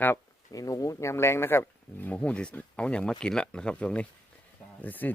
ครับเมนูยำแรงนะครับหมูหูจะเอาอย่างมากินละนะครับช่วงนี้จะซื้อ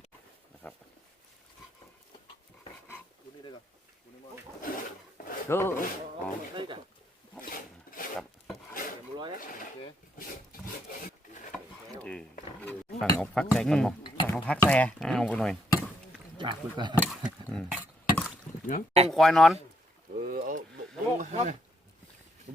นะครับเออเอออ๋อฝั่งเอาพักใส่ก่อนเนาะเขาพักแซ่เอาไปหน่อยจ้าคุยกันกุ้งควายนอน เออเอาบุ้งครับ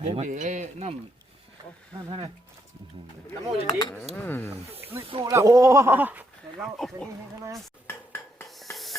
บุ้งเอ้น้ำ น้ำมันจริงโอ้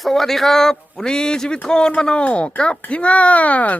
สวัสดีครับ วันนี้ชีวิตโคนมาโนกับทีมงาน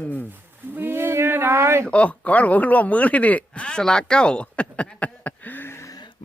มีอะไรโอ้ก่อนผมร่วมมือเลยนี่สลากเก้า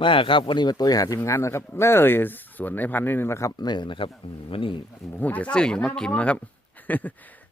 มาครับวันนี้มาตัวหาทีมงานนะครับ เนยส่วนในพันธุ์นี่นะครับ เนยนะครับวันนี้ผมหูจะซื้ออย่างมากินนะครับ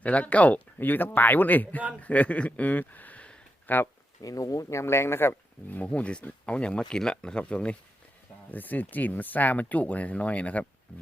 สลากเก้าอยู่ตั้งป่ายวันนี้ครับ เมนูยำแรงนะครับหมูหูจะเอาอย่างมากินละนะครับช่วงนี้ซื้อจีนมาซ่ามาจุกันหน่อยนะครับ อื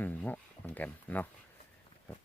มเหมาะเหมือนกันเนาะครับ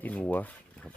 จีนหัวนะครับ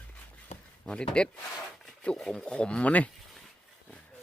เอาเด็ดๆจุขมขมๆมาเนี่ย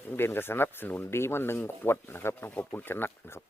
ลุงเด่นก็สนับสนุนดีมาหนึ่งขวดนะครับต้องขอบคุณจันนักนะครับ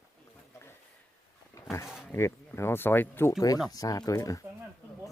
อะเด็ดเราซอยจุตัวซาตัวเออ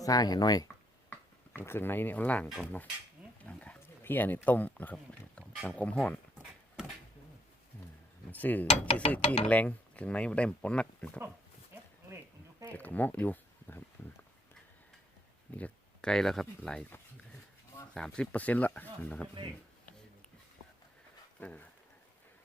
ซาเห็นหน่อยเครื่องในนี่เอาล่างก่อนเนาะพี่อันนี้ต้มนะครับ ตามคมห้อนซื้อซื้อซื้อจีนแรงถึงไหนได้ผลหนักนะครับแต่ก็เหมาะอยู่นะครับนี่ก็ใกล้แล้วครับหลายสามสิบเปอร์เซ็นต์ละนะครับ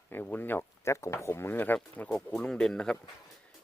ไอ้วุ้นหยอกจัดขมขมๆนี่นะครับแล้วก็คุณลุงเด่นนะครับ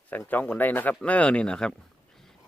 สั่งจองกันได้นะครับ เนอร์นี่นะครับ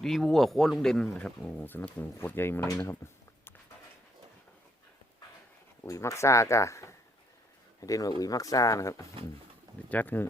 ดีวัวโคตรลุงเด่นนะครับโอ้สนับสนุนโคตรใหญ่มาเลยนะครับ อุ้ยมักซ่ากะ เด่นว่าอุ้ยมักซ่านะครับจัดคือ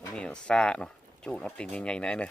อันนี่ซาเนาะจูเนาะติ่งใหญ่ๆหนะเนี่ย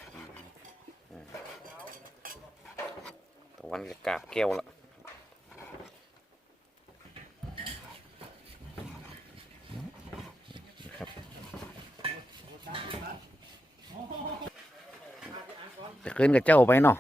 อืมตะวันก็กราบแก้วละนะครับจะขึ้นกับเจ้าไปเนาะ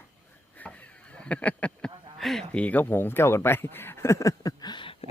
ผีก็ผงเจ้ากันไป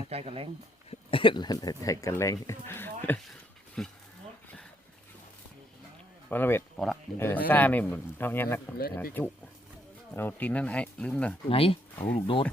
ใจกันแรงแล้วแต่ใจกันแรงพอละเบ็ดพอละเออซานี่มันเท่านี้นะหาจุเอาตีนนั่นไอ้ลืมเนอะไงเอาลูกโดด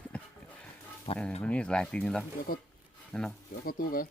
เออมันมีหลายตีนอยู่แล้วเดี๋ยวก็นั่นเนาะเดี๋ยวก็ตู้กัน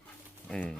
เออ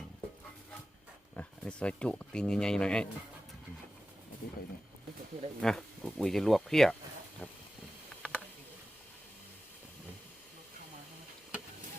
อะอันนี้ซอยจุตีนใหญ่ๆหน่อยไอ้อะลูกอุ้ยจะลวกเพี้ยครับ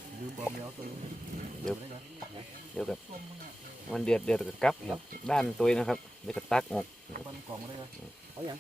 ยืมบอม เดียวตัวนี้เดี๋ยวเดี๋ยวกับมันเดือดเดือดกับกลับด้านตัวนะครับเดี๋ยวก็ตักออกปั้นกล่องมาได้ไหมเอาอย่าง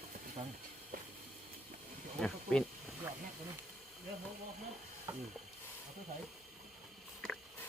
อะปิ้น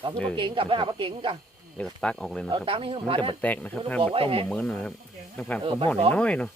เราคือปลาเก่งกับไปหาปลาเก่งกันเดี๋ยวก็ตักออกเลยนะคเอารับตังค์นี่คือมันมาจะได้บะแตกนะครับมันถ้าบอกบะต้มไว้หมูไงมือนะครับต้องผ่านเออความร้อนไปสองน้อยๆเนาะ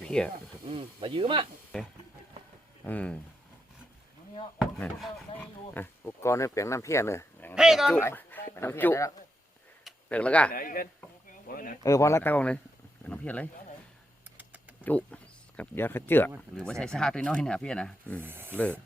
เพี้ยนะครับอืมมายืมอะอืมนั่น อะอุปกรณ์ให้เปลี่ยนน้ำเพี้ยเลยเฮ้ยก่อนน้ำจุเลิกแล้วก็เออพอแล้วตักออกเลยน้ำเพี้ยเลยกับยาขจือหรือว่าใส่ซาตัวน้อยเนี่ยเพี้ยนะอืมเลิก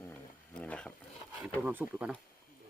อืมนี่นะครับต้มน้ำซุปดีกว่าเนาะ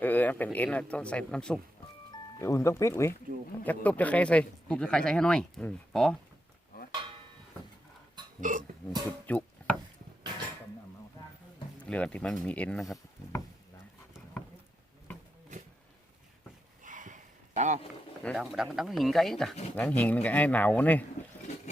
เออเออเป็นเอ็นนะต้องใส่น้ำซุปเดี๋ยวอุ่นต้องปิดอุ้ยจักตุบจะใครใส่ตุบจะใครใส่ให้หน่อยอืมพออืมจุจุ เลือดที่มันมีเอ็นนะครับดังดังดังหิงไก่จ้ะหลังหิงมันก็ไอ้หนาวนี่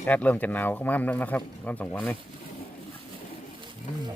แดดเริ่มจะหนาวเข้ามาแล้วนะครับวันสองวันนี่อืม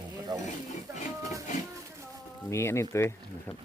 มีอันนี้ตัวนะครับ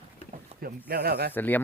เสื่อมแล้วแล้วกันเสลียม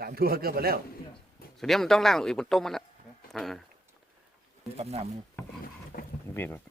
สามทัวเกือบหมดแล้วเสลียมมันต้องล่างอีกบนต้มมันละอ่าปั๊มน้ำอยู่เบียดแบบ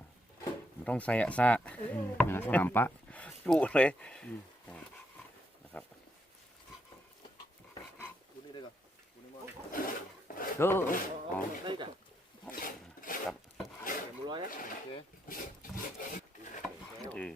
มันต้องใส่อะซ่านะข้าวหลามปะ จุเลยนะครับเอออ๋ออืม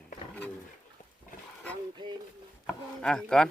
อะก่อน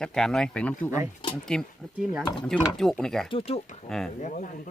จัดการหน่อยเป็นน้ำจุกันน้ำจิ้มจิ้มยังน้ำจิ้มจุนี่กะจุจุอ่า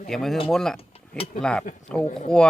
เตรียมไว้คือมดละพริกลาบข้าวคั่ว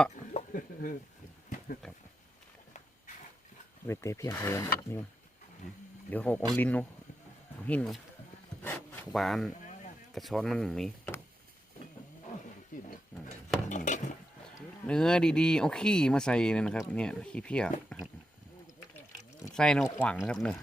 ครับ เวทเตเพียงเลยนี่มั้งเดี๋ยวหกเอาลิ้นเนาะเอาหินเนาะเพราะว่าอันกระชอนมันมีอืมเนื้อดีๆเอาขี้มาใส่เนี่ยนะครับ เนี่ยขี้เพี้ยนะครับใส่ในขวางนะครับเนื้อ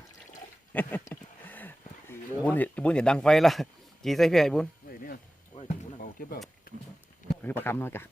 บุญอย่าบุญอย่าดังไฟละจีใส่เพี้ยไอ้บุญเฮ้ยเนี่ยโอ้ยเอาเก็บแบบคือประคำเนาะจ้ะ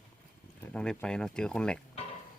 ต้องได้ไปเนาะเจอคนแหลก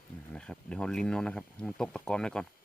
อืมนะครับ เดี๋ยวเอาลิ้นเนาะนะครับมันตกตะกอนไว้ก่อนอ่า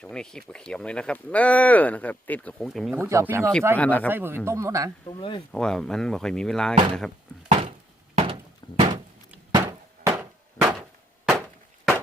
ช่วงนี้ขี้ปลาเขียมเลยนะครับเน้อนะครับติดกับคงจะมีกูสจะองปิ้สางมเอาคลิปไส้อันนะครับไส้ไปอืมต้มแล้วนะต้มเลยเพราะว่ามันไม่ค่อยมีเวลากันนะครับ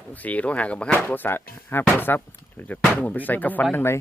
ต้องสีโทรหากับห้าโทรศัพท์ห้าโทรศัพท์จะทั้งหมดไปใส่กับฟันทั้งใด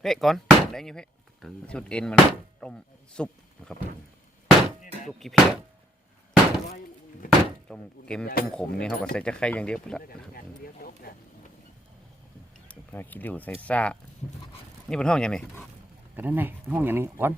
เพ่ก่อนแดงอยู่เพ่ชุดเอ็นมันต้มซุปนะครับซุปขี้เพี้ย ต้มเค็มต้มขมนี่เขาก็ใส่จะไข่อย่างเดียวไปละนะครับปลาขี้ริ้วใส่ซ่า นี่เป็นห้องยังไงกันนั่นไงห้องอย่างนี้ก่อน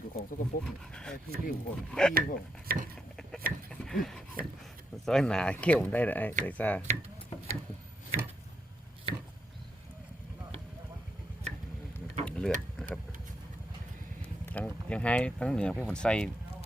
อยู่ของสกปรกไอ้ที่ที่ของที่ของซอยหนาเขี้ยวได้เลยไอ้ใส่ซ่าเลือดนะครับทั้ง ยังให้ทั้งเหนือพี่ผลใส่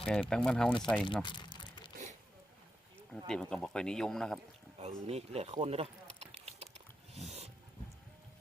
เอ่อทั้งบ้านเฮาในใส่เนาะปกติมันก็บ่ค่อยนิยมนะครับเออนี่เลือดข้นเลยเนาะ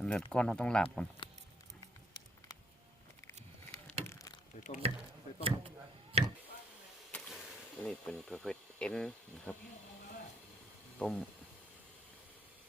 เลือดก้อนเราต้องหลับก่อนไปต้มไปต้มนี่เป็นประเภทเอ็นนะครับ ต้ม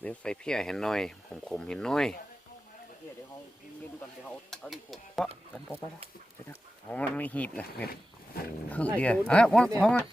เดี๋ยวใส่เพี้ยเห็นหน่อยขมๆเห็นหน่อยเดี๋ยวเขาเย็นก่อนเดี๋ยวเขาเอาดิบปะกันปะไปละเพราะมันไม่ฮีดนะเผ็ดคือเดีเดียยววอะมอสองอะ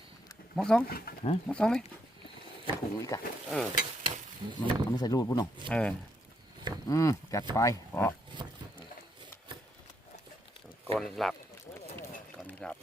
มอสองฮะมอสองเลยถุงอีกอะเออไม่ไม่ใส่รูดพุ่นหรอเอออืมจัดไปเพราะก่อนหลับก่อนกลับ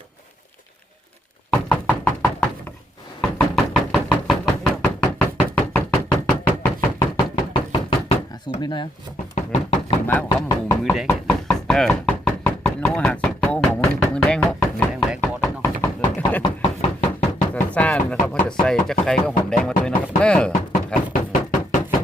หาซูมนิดหน่อยอะถึงมาของเขาหมูมือแดงเออพี่โน้หักสิบโตหัว มือมือแดงเนาะมือแดงแดงพอดเนาะเรื่องความจะซ่านนะครับเขาจะใส่จะใครก็หอมแดงมาตัวนะครับเออครับ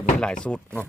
มีหลายสูตรเนาะ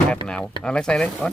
แคบหนาวเอาอะไรใส่เลยก่อน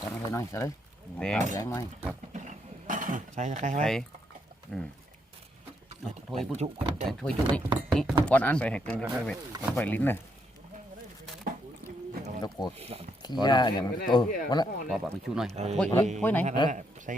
กันเลยหน่อยใส่เลยแดงแดงหน่อยใช่ใช่ใส่ถ้วยผู้ชุถ้วยจุนี่นี่ก่อนอันใส่แหกตึงก็ได้เว้ยใส่ลิ้นน่ะ ตะโกดขี้ยาอย่างเออวันละพอปะไปชุหน่อยถ้วยเฮ้ยถ้วยไหนใส่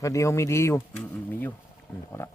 พอดีเขามีดีอยู่อืมอืมมีอยู่อืมพอละ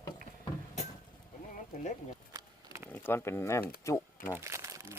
ก้อนเป็นน้ำจุเนาะอื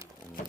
ม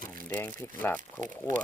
หอมแดงพริกหลาบข้าวคั่ว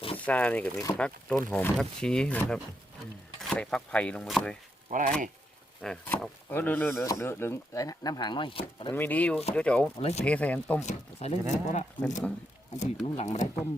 ต้นซ่านี่ก็มีพักต้นหอมพักชีนะครับใส่พักไผ่ลงไปเลยพอละไงอะเอาเออเดือดเดือดเดือดเดือดเดือดไอ้น้ำหางหน่อยมันมีดีอยู่เดี๋ยวจะเอาเอาเลยเทใส่อันต้ม ใส่เลยพอละเอาผิดนู้นหลังมาได้ต้ม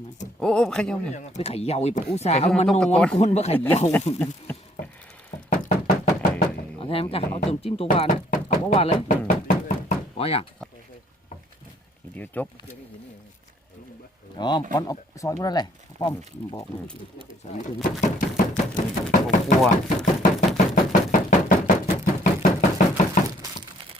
โอ้โอ้เขย่าเนี่ย ไปไข่เยาอีกอุตส่าห์ไข่เอาเยี่ยวมันมันโนต้องตะโกนคนว่าไข่เยาเอาแทนกันเอาจุ่มจิ้มตัววานเอาเพราะวานเลยอืมพออย่างทีเดียวจบอ๋อป้อนเอาซอยพวกนั้นแหละป้อมบอกใส่ไม่ถึงข้าวคั่ว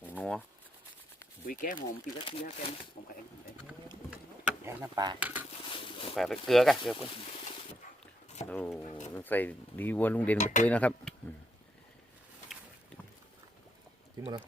ผงนัว วี แก้หอมปีกะทิฮะแกงหอมแข็งแกงน้ำปลาแฝงไปเกลือกันเกลือเพิ่นโอ้มันใส่ดีวัวลุงเด่นไปตัวนะครับทิ้งหมดแล้ว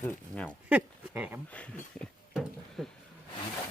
คือเงาแข็ง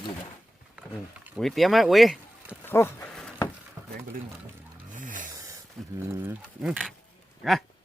ดูแบบอุ้ยเตรียมมาอุ้ยโอ้ แดงก็ลึง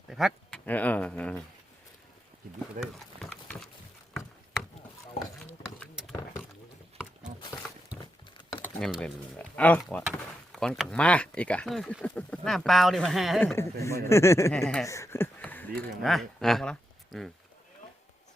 ไปพัก เออเออเออ กินดีก็ได้เงินเลยเอาวะก่อนขังมาอีกอะน้ำเปล่าดิมาแฮ่ดีเลยนะนะนะ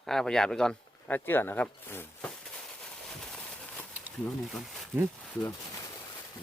ค่าประหยัดไปก่อนค่าเจือนะครับอืมเถื่อนนี่ก่อนเถื่อน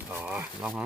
อ๋อลองฮะ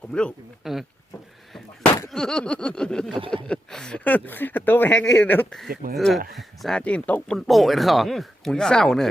ผมเร็วผตัวแพงอีกเดี๋ยวเจ็บมือเออซาจีนตกบนโป๊ะเลยเหรอหุ่นเศร้าเนี่ย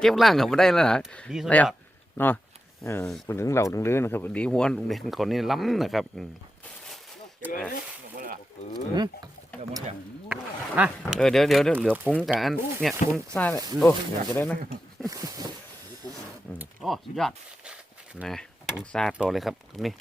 เก็บร่างกับมาได้แล้วนะดีสุดอะไรยอะอดเออคนถึงเราถึงเรือนะครับดีหัวลุงเด่นคนนี้ล้ำนะครับอืมเออเดี๋ยวเดี๋ยวเดี๋ยวเหลือปรุงกับอันเนี่ยปรุงซ่าเลยโอ้เดี๋ยวจะได้นะโอ้สุดยอด นะปรุงซ่าต่อเลยครับนี่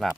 หลับ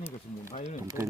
นี่ก็สมุนไพรนี่ผมกึ่ง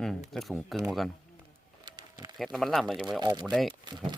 อืมจะสูงกึ่งมากันเพชรน้ำมันล่ำมันจะไม่ออกมาได้นะครับ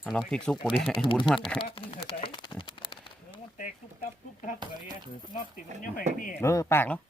เอาเนาะพริกซุปกูดิไอ้บุญมากมันแตกทุบตับทุบตับอะไรเงี้ยนอกติดมันย่อยนี่เออปากแล้ว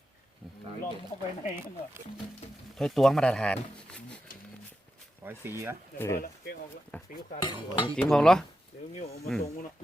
ลองเข้าไปในเหรอถ้วยตวงมาตรฐานร้อยสี่อะเดี๋ยวละเก่งออกละสิวขาดจิ้มเอาเหรอ เดี๋ยวเงี้ยวมาตรงมันเนาะ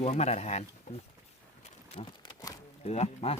ตวงมาตรฐานเอาเหลือมา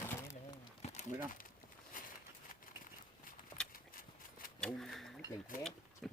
เก่งแท้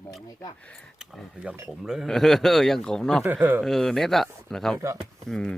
มองไงก็ยังขมเลยเออยังขมเนาะเออเน็ตอะนะครับ อืม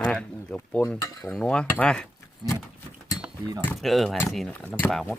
อะเดี๋ยวปนผงนัวมาดีหน่อยเออผ่านซีนะน้ำเปล่าหมด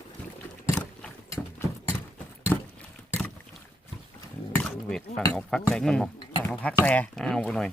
เวทฝั่งเอาพักใส่ก่อนเนาะใส่ เขาพักแซ่เอาไปหน่อย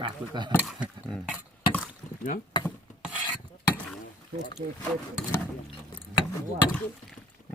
จ้าคือก็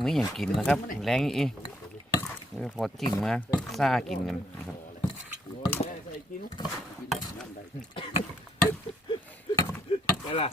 ไม่อย่างกินนะครับ แรงอีกเออพอจิ้มมาซ่ากินกันนะครับไปละ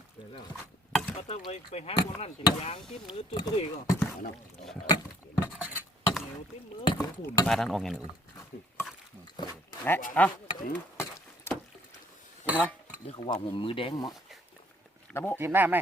ก็ต้องไปไปหาคนนั่นถึงยางที่มือตุ้ยๆก่อนเหนียวที่มือปลาด้านออกอย่างอื่น และเอาจริงเหรอเดี๋ยวเขาว่าผมมือแดงหมดตะโบทีมน้ำไหม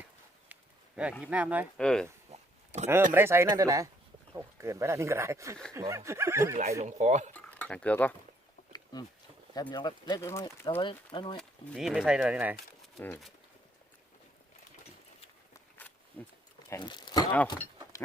เออทีมน้ำหน่อยเออเออไม่ได้ใส่นั่นด้วยนะโอ้เกินไปแล้วนี่ก็ได้ไหลลงคอสั่งเกลือก็แค่มีน้องเล็กน้อยเราเล็กน้อยนี่ไม่ใช่เลยที่ไหนแข็งเอา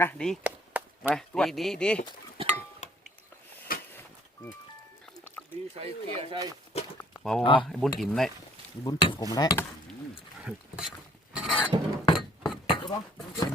นะดีมาดีดีดี ดีใส่เกลี่ยใส่ว้าวไอ้บุญกินได้บุญผมได้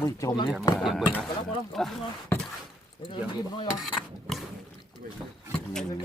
บุญจมเนี่ยยังเบิ่งนะ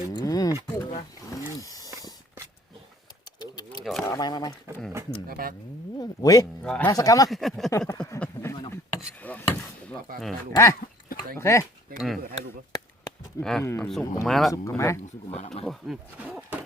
อืมเดี๋ยวเอาไหมมาไหมอืมอุ้ยมาสักกำมาอะโอเคอืม อะน้ำซุปก็มาแล้วสุกกันไหมสุกกันมาแล้ว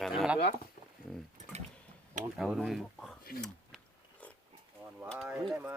กันมานะแล้วเอาดู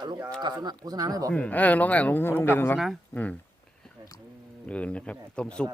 ลูกกัสนาโฆษณาได้บอกเออลงอะลงลงกัเดินโฆษก่อนณาอืมเดินนะครับ ต้มซุป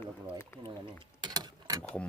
ขม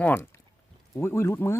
ห้อนอุ้ยอุ้ยรุดมือ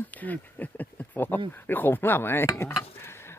ๆโอ้ยขมมากไหม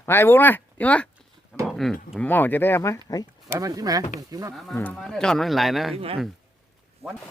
มาไอ้บุญมาจริงปะอืมหม้อจะได้ไหมเฮ้ยไปมาจิ้มไหมจิ้มแล้วจอนมันหลายนะอืม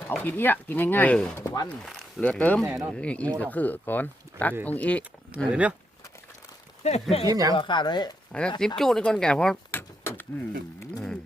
เอากินอีอะกินง่ายเออวันๆเหลือเติมเอออีก็คือก่อนตักองอีเดี๋ยวเนี้ยยิ้มหยังขาดเลยอันนั้นจิ้มจุนี่ก่อนแก่เพราะอืมอืม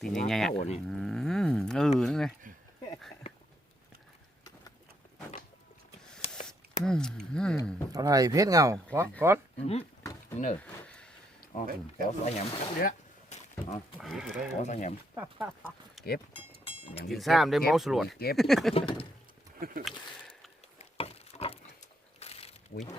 ตีนใหญ่ๆอะอืมเออนี่ไงอืมอืมอะไรเพชรเงาก้อนก้อนนี่เนอะอ๋อขอใส่หยำ อ๋อขอใส่หยำเก็บกินซ้ำได้เมาส์สลวน เก็บ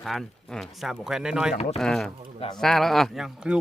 ทานซ้ำบอกแค่น้อยอ่าซาแล้วอะๆยังคือ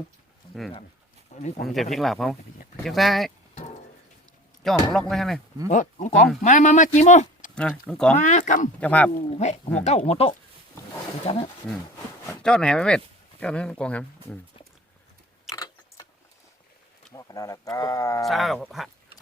มันจะพริกหลาบเขาเก็บซ้ายจ้องล็อกได้ไหมเออลุงกองมามามาจิ้มอะนะลุงกอง มากำเจ้าภาพ เฮ้ยหัวเก้าหัวโต๊ะดูจ้าเนี่ยจอดแหนไหมเม็ดจอดนี่ลุงกองแหมอืม ขนาดนั้นก็ซ่ากับ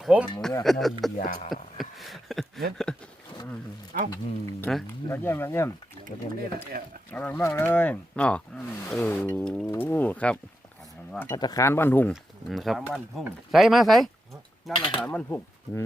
ผมมืออยานะเยี่ยมเยี่ยมอร่อยมากเลยเนาะเออครับพัตตาคารบ้านทุ่งนะครับน้ำมันพุ่งใส่มาใส่น้ำอาหารมันพุ่งอื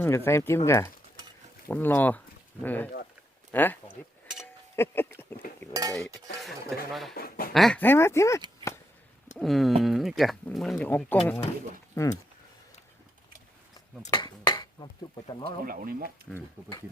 มจะใส่จิ้มกันคนรอเออฮะฮะใส่มาจิ้มมา อืมนี่กะมันจะออกกล้องน้ำจุ๊บไปจันน้องเอาเหล่านี่มกไปกิน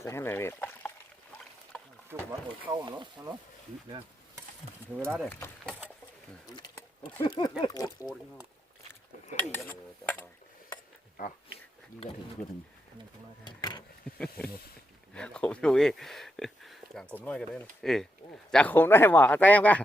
ใส่ให้หน่อยเวทจุกมาโอ้เข้าเนาะเนาะถึงเวลาเด้โอดโอดนี่ก็ถึงคือถึง ผมอยู่เอ้อย่างผมน้อยก็ได้เอ้จากผมได้หมอแต้มกัน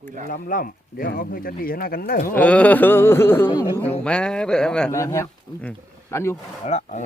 คุยล้ำล้ำเดี๋ยวเอาเพื่อจะดีให้หน้ากันเนอะเออมาเด้อมาดันเนี่ยดันอยู่เอาละเอา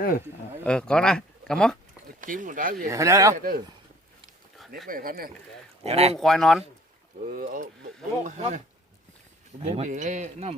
เด้อเออก่อนนะกำมอจิ้มหมดแล้วเดี๋ยวเดี๋ยวเน็ตไปคันเนี่ยผมลงควายนอนเออเอาบุ้งบุ้งไอ้น้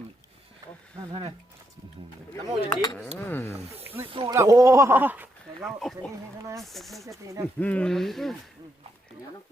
ำนั่นท่านเนี่ยน้ำมันจะจิ้มโอ้ เราเป็นนี่ข้างหน้าเป็นนี่จะตีนะ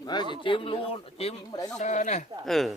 เออจะจิ้มรู้จิ้มเออเนี่ยเออ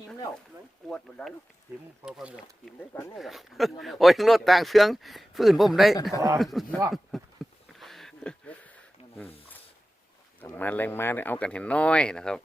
กินแล้วปวดหมดแล้วกินพอกันเลยกินได้กันนี่แหละโอ้ยรถต่างเชืองฟื้นผมได้มาแรงมาเนี่ยเอากันเห็นน้อยนะครับ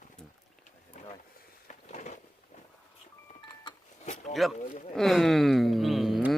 อื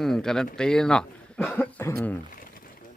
มการันตีเนาะอืม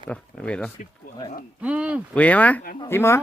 ก็ไม่เบ็ดแล้วอืมเวมาจิมเหรอ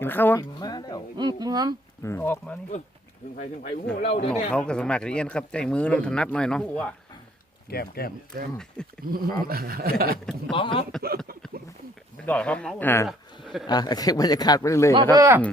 กินข้าววะมาแล้วอืมคุณครับอืมออกมานี่ถึงไผ่ถึงไผ่หูเล่าเดี๋ยวน้องเนี่ยเขาก็สมัครเรียนครับใจมือต้องถนัดหน่อยเนาะหูอะแก้มแก้มแก้มบ้องเอาไม่ดอยครับอ่าอะเช็คบรรยากาศไปเรื่อยๆนะครับอืม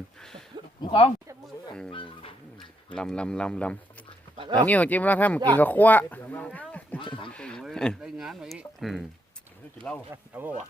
คุณของอืมลำลำลำลำแล้วเงี้ยจิ้มแล้วถ้ามันกินกับขั้วได้งานไว้อืม กินเหล้าเอาบ่วะ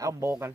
เอาโบกัน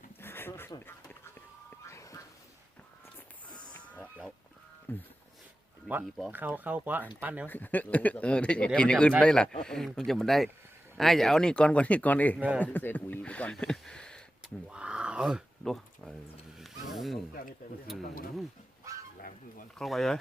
วิธีปอเข้าเข้าเพราะปั้นเนี่ยเออได้กินอย่างอื่นได้ล่ะมันจะมันได้อะอย่าเอานี่ก่อนก่อนนี่ก่อนเอ้เศษปุ๋ยไปก่อนดูเอออืมเข้าไปเลย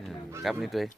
อืมครับนี่ตัวเอง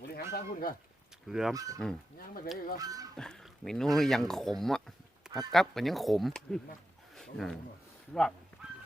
บริหารสร้างคุณกัน เหลือมย่างไปเลยก็เมนูนี่ยังขมอะฮักกับมันยังขมอืม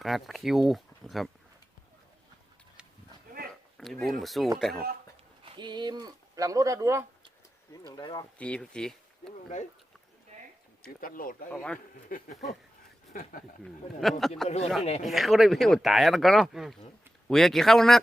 กาดคิวนะครับนี่บุญมาสู้แต่หรอกิมหลังรถอะดูเนาะกินอย่างใดวะจีพี่จีกินอย่างใดคือจัดโหลดได้เข้ามากินไปเรื่อยเขาได้พี่อดตายแล้วก็เนาะอุ้ยกินข้าวนัก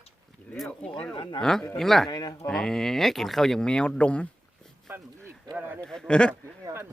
ฮะกินล่ะแหมกินข้าวอย่างแมวดม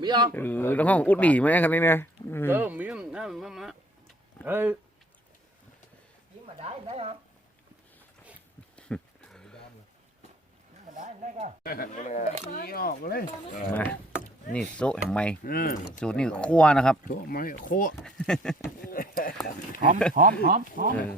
มีอะเออแล้วห้องอุดดีไหมครับนี่เนี่ยอืมเออมีนะมามาเฮ้ยมีออกเลยมา นี่โซะทำไมสูตรนี่คั่วนะครับโตมาโคหอมหอมหอมหอมเออ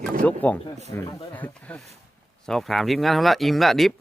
กินซุปก่องอืมสอบถามทีมงานเขาละอิ่มละดิบ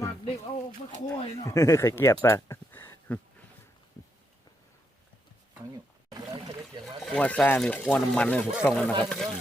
มาเด็กเอาไปโค่อยเนาะใครเกลียดแต่คั่วซ่านี่คั่วน้ำมันเนี่ยถูกต้องแล้วนะครับอืม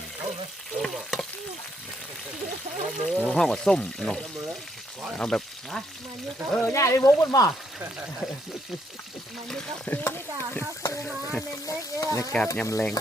โอ้ห้องกับส้มเนาะ เอาแบบเออย่าไอ้โบกมันมามันนี่ก็คูนี่จ้ะข้าวคูมาเน้นเล็กเนี่ยบรรยากาศยำแรง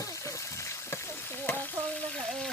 คูเอาคงแล้วก็เออ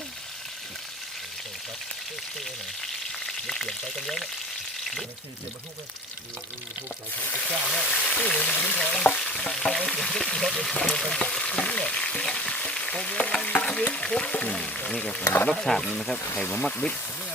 อืมนี่ก็หารสชาติมันนะครับไข่มะมักดิบวั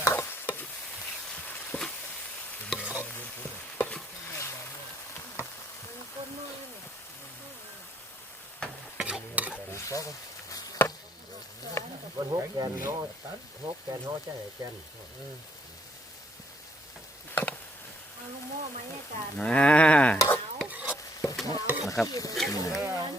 นหกแกนเขาหกแกนเขาจะให้แกนเอาลูกโม่มาเนี่ยจ้ะอ่าหนาวนะครับ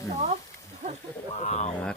หนาวครบอ่า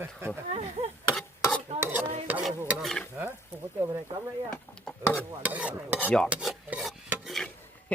ก็เลยทำให้ถูกนะฮะผมก็เจอไปในกำไรอะเออหวานหวานหยอด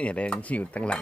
อย่าได้ชิวตั้งหลัง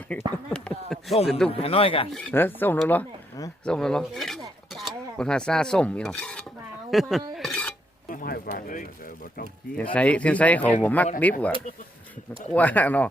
ส้มให้น้อยกันฮ้ยส้มแล้วเหรอส้มแล้วเหรอเนี่ยใจอคนหาซาส้มอีเนาะ เลยเส้นไซเส้นไซเขาบ่มักดิบว่ะมันกว้าเนาะ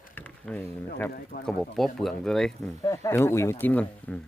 นี่นะครับเขาบอกโป๊ะเปลืองตัวเลยอืมเดี๋ยวอุ่ยมาจิ้มกันอืม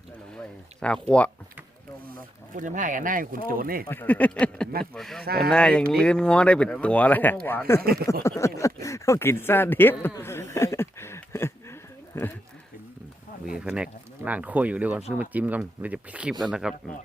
ซาคั่วคุณจะมาให้กันได้คุณโจรนี่ก็หน้ายังลื่นง้อได้เป็นตัวเลยหวานเขากินซาดิบยแผนกล่างถ้วยอยู่เดี๋ยวก่อนซื้อมาจิ้มกันเดี๋ยวจะปิดคลิปแล้วนะครับอืม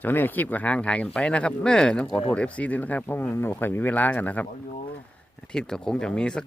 ช่วงนี้คลิปก็ห่างหายกันไปนะครับเน้อต้องขอโทษเอฟซีด้วยนะครับเพราะมันไม่ค่อยมีเวลากันนะครับอาทิตย์ก็คงจะมีสัก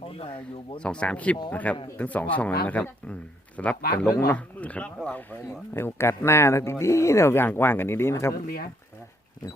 สองสามคลิปนะครับถึงสองช่องแล้วนะครับอืมสลับกันลงเนาะนะครับระวังไฟหมดในโอกาสหน้านะดีๆเราอย่างกว่างกันดีๆนะครับ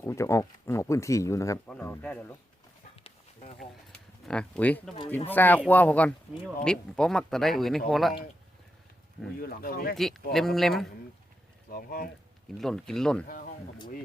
คงจะออกออกพื้นที่อยู่นะครับอะอุ้ยกินซาคว้าพอก่อนดิบพอมักแต่ได้อุ้ยนี่พอละจิเล็มเล็มสองห้องๆ กินล่นกินล่นห้าห้องกับบุย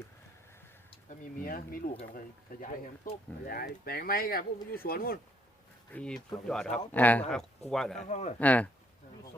ถ้ามีเมียมีลูกแกเคยขยายแหมตุ๊บยายแต่งไม้กับพวกมันอยู่สวนนู่นอีสุดยอดครับอ่า ครับครูว่าน่ะอ่า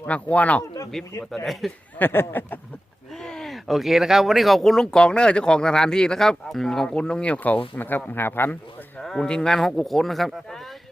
มาคว้าเนาะดิบมาตอนไหนโอเคนะครับ วันนี้ขอบคุณลุงกองเนอร์เจ้าของสถานที่นะครับอืมขอบคุณน้องเงี้ยวเขานะครับหาพันขอบคุณทีมงานของกูคนนะครับ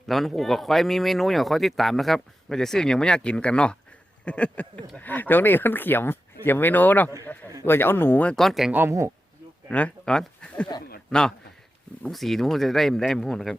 แล้วมันผูกกับคอยมีเมนูอย่างคอยติดตามนะครับก็จะซื้ออย่างไม่อยากกินกันเนาะเดี๋ยวนี้มันเขียมเขี ยมเมนูเนาะว่าจะเอาหนูก้อนแกงอ้อมหูนะก้อนเนาะลุงสีหนูจะได้ได้หูนะครับ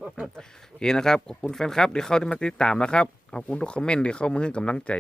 โอเคนะครับขอบคุณแฟนครับที่เข้าที่มาติดตามนะครับขอบคุณทุกคอมเมนต์ที่เข้ามาให้กำลังใจ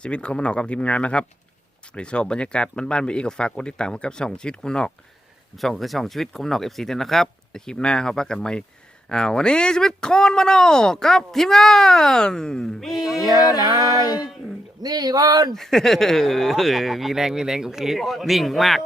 ชีวิตคนมันนอกกับทีมงานนะครับใครชอบบรรยากาศบ้านๆไปอีกก็ฝากกดติดตามกับช่องชีวิตคนนอก ช่องคือช่องชีวิตคนนอกเอฟซีด้วยนะครับคลิปหน้าเขาพักกันใหม่ อ่าวันนี้ชีวิตคนมโนกับทีมงานมีอะไรนี่ก่อน มีแรงมีแรงโอเค นิ่งมาก